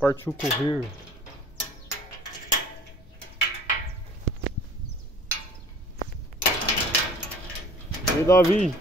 Partiu correr. E Davi?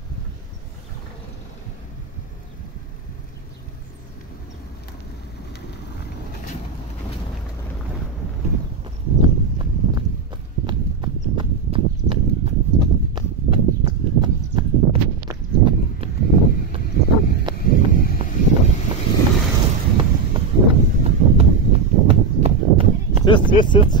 Tschüss, jetzt.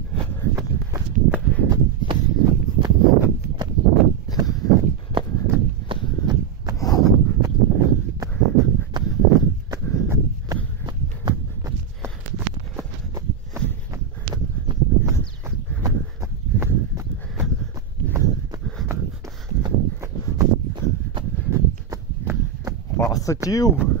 at you.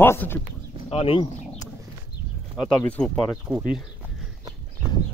Passa, tio. Ah, nem. Ah, talvez vou parar de correr.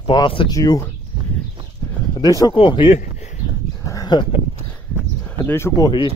Passa, tio. Deixa eu correr. Deixa eu correr.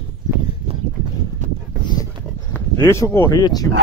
Deixa eu correr, tio.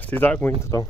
Vocês aguentam, então.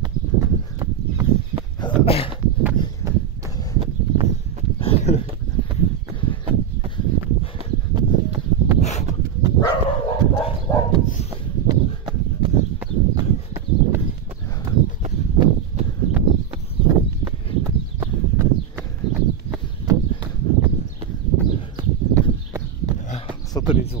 没有，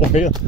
我没有。